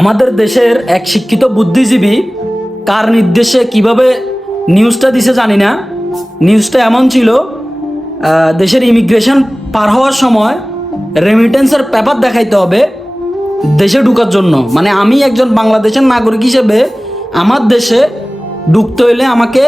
আমাদের দেশের এক শিক্ষিত বুদ্ধিজীবী কার নির্দেশে কীভাবে নিউজটা দিছে জানি না। নিউজটা এমন ছিল দেশের ইমিগ্রেশন পার হওয়ার সময় রেমিটেন্সের পেপার দেখাইতে হবে দেশে ঢুকার জন্য। মানে আমি একজন বাংলাদেশের নাগরিক হিসেবে আমার দেশে ঢুকতে হইলে আমাকে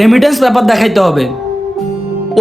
রেমিটেন্স পেপার দেখাইতে হবে।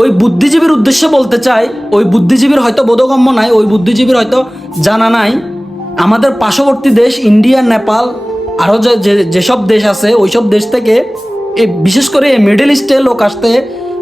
ওই বুদ্ধিজীবীর উদ্দেশ্যে বলতে চাই, ওই বুদ্ধিজীবীর হয়তো বোধগম্য নাই, ওই বুদ্ধিজীবীর হয়তো জানা নাই। আমাদের পার্শ্ববর্তী দেশ, ইন্ডিয়া, নেপাল, আরও যে যেসব দেশ আছে, ওইসব দেশ থেকে এই বিশেষ করে মিডল ইস্টে লোক আসতে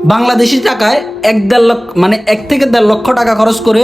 বাংলাদেশি টাকায় এক দেড় লক্ষ মানে এক থেকে দেড় লক্ষ টাকা খরচ করে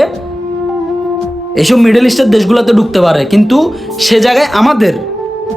এইসব মিডল ইস্টের দেশগুলোতে ঢুকতে পারে। কিন্তু সে জায়গায় আমাদের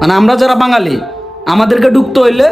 মানে আমরা যারা বাঙালি, আমাদেরকে ঢুকতে হইলে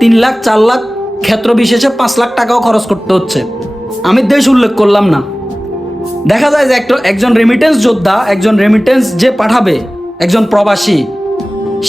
তিন লাখ, চার লাখ ক্ষেত্র বিশেষে পাঁচ লাখ টাকাও খরচ করতে হচ্ছে। আমি দেশ উল্লেখ করলাম না। দেখা যায় যে একটা একজন রেমিটেন্স যোদ্ধা, একজন রেমিটেন্স যে পাঠাবে, একজন প্রবাসী,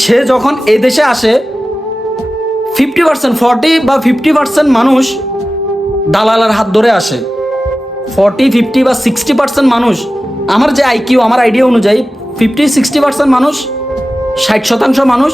সে যখন এ দেশে আসে ফিফটি পার্সেন্ট ফর্টি বা ফিফটি পার্সেন্ট মানুষ দালালের হাত ধরে আসে। ফর্টি ফিফটি বা সিক্সটি পার্সেন্ট মানুষ, আমার যে আইকিউ আমার আইডিয়া অনুযায়ী ফিফটি সিক্সটি পার্সেন্ট মানুষ, ষাট শতাংশ মানুষ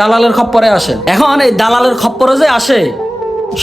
দালালের খপ্পরে আসে। এখন এই দালালের খপ্পরে যে আসে,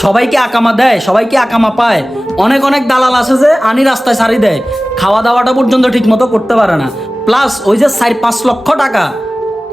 সবাইকে আকামা দেয়, সবাইকে আকামা পায় অনেক অনেক দালাল আছে যে আনি রাস্তায় সারি দেয়। খাওয়া দাওয়াটা পর্যন্ত ঠিক মতো করতে পারে না। প্লাস ওই যে চার পাঁচ লক্ষ টাকা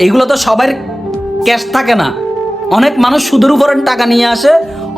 এইগুলো তো সবার ক্যাশ থাকে না। অনেক মানুষ সুদের উপরে টাকা নিয়ে আসে,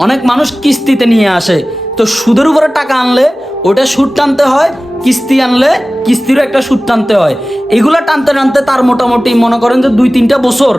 অনেক মানুষ কিস্তিতে নিয়ে আসে। তো সুদের উপরে টাকা আনলে ওটা সুদ টানতে হয়, কিস্তি আনলে কিস্তিরও একটা সুদ টানতে হয়। এগুলো টানতে টানতে তার মোটামুটি মনে করেন যে দুই তিনটা বছর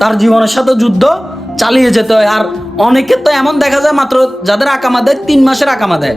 তার জীবনের সাথে যুদ্ধ চালিয়ে যেতে হয়। আর অনেকের তো এমন দেখা যায় মাত্র যাদের আকামা দেয়, তিন মাসের আকামা দেয়।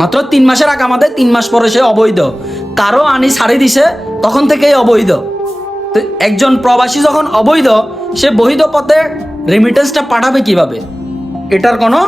মাত্র তিন মাসের আকামা দেয়, তিন মাস পরে সে অবৈধ। কারও আনি ছাড়ি দিছে, তখন থেকেই অবৈধ। তো একজন প্রবাসী যখন অবৈধ, সে বৈধ পথে রেমিটেন্সটা পাঠাবে কীভাবে? এটার কোনো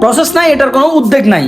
প্রসেস নাই, এটার কোনো উদ্বেগ নাই।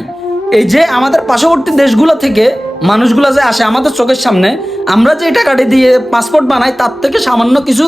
এই যে আমাদের পার্শ্ববর্তী দেশগুলো থেকে মানুষগুলো যে আসে আমাদের চোখের সামনে, আমরা যে টাকাটি দিয়ে পাসপোর্ট বানাই, তার থেকে সামান্য কিছু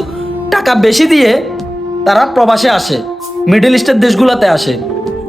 টাকা বেশি দিয়ে তারা প্রবাসে আসে মিডল ইস্টের দেশগুলোতে আসে।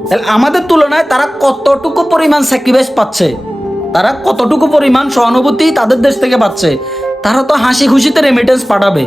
তাহলে আমাদের তুলনায় তারা কতটুকু পরিমাণ স্যাক্রিফাইস পাচ্ছে? তারা কতটুকু পরিমাণ সহানুভূতি তাদের দেশ থেকে পাচ্ছে? তারা তো হাসি খুশিতে রেমিটেন্স পাঠাবে।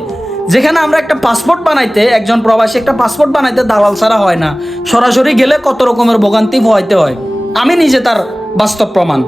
যেখানে আমরা একটা পাসপোর্ট বানাইতে, একজন প্রবাসী একটা পাসপোর্ট বানাইতে দালাল ছাড়া হয় না। সরাসরি গেলে কত রকমের ভোগান্তি ভয়তে হয়? আমি নিজে তার বাস্তব প্রমাণ।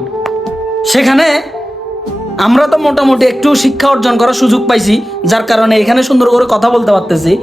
সেখানে আমরা তো মোটামুটি একটু শিক্ষা অর্জন করার সুযোগ পাইছি, যার কারণে এখানে সুন্দর করে কথা বলতে পারতেছি।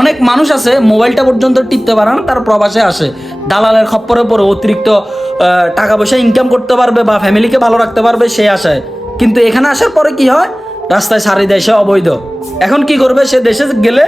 অনেক মানুষ আছে, মোবাইলটা পর্যন্ত টিপতে পারে না, তার প্রবাসে আসে। দালালের খপ্পরে পরে অতিরিক্ত টাকা পয়সা ইনকাম করতে পারবে বা ফ্যামিলিকে ভালো রাখতে পারবে, সে আশায়। কিন্তু এখানে আসার পরে কি হয়? রাস্তায় সারি দেয়, সে অবৈধ। এখন কি করবে? সে দেশে গেলে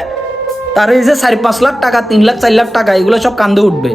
তার এই যে চারি পাঁচ লাখ টাকা, তিন লাখ, চার লাখ টাকা, এগুলো সব কান্দে উঠবে।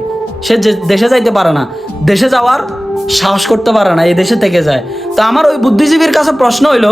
সে দেশে যাইতে পারে না, দেশে যাওয়ার সাহস করতে পারে না, এই দেশে থেকে যায়। তো আমার ওই বুদ্ধিজীবীর কাছে প্রশ্ন হইল,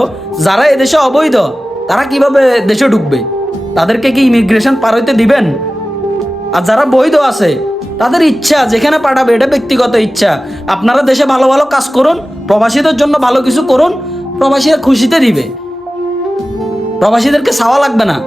যারা এই দেশে অবৈধ, তারা কীভাবে দেশে ঢুকবে? তাদেরকে কি ইমিগ্রেশন পার হইতে দিবেন? আর যারা বৈধ আছে, তাদের ইচ্ছা, যেখানে পাঠাবে, এটা ব্যক্তিগত ইচ্ছা। আপনারা দেশে ভালো ভালো কাজ করুন, প্রবাসীদের জন্য ভালো কিছু করুন, প্রবাসীরা খুশিতে দিবে। প্রবাসীদেরকে চাওয়া লাগবে না।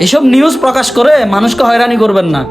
এসব নিউজ প্রকাশ করে মানুষকে হয়রানি করবেন না।